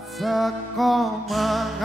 sekomangan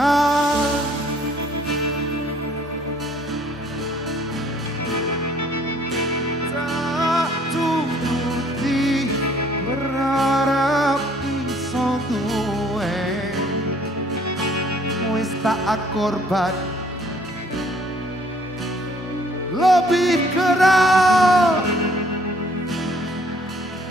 tak turuti berharap iso duwe wis tak korban lebih keras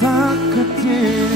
sakecil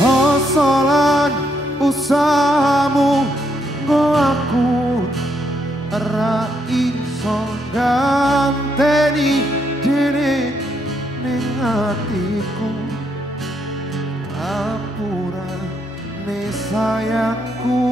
rosolan usahamu ngo aku ra iso ganteni diri ning hatiku apura ne sayangku.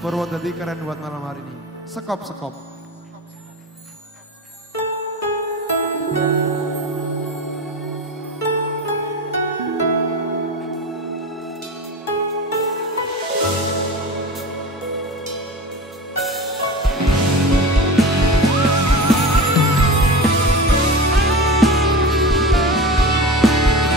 Purwodadi keren buat malam hari ini. Sekop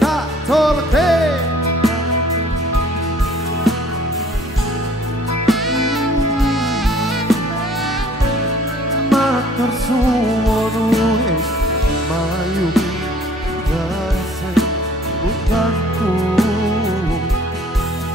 Tak tolke. Matur suwono es mayu Dase utanku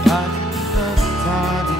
Kanan tadi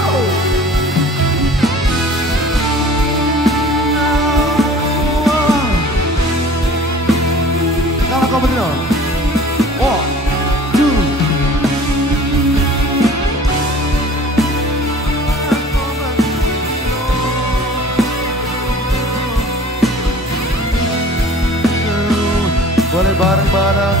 Boleh bareng-bareng.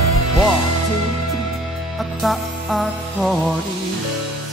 Three. Tak akoni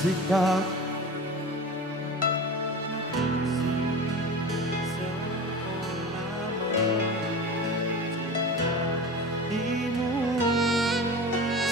sikap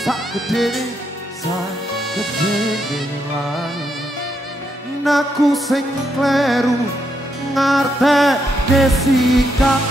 sak gedene sak naku sing kleru ngarteke sikapmu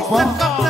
Papa.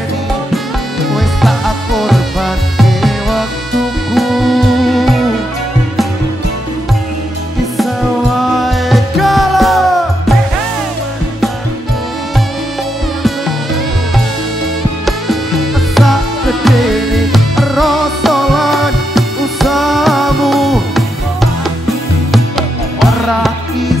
Aqui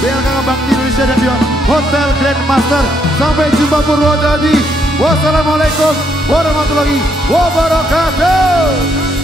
BLK Bank Indonesia dan juga Hotel Grand Master sampai jumpa Purwodadi wassalamualaikum warahmatullahi wabarakatuh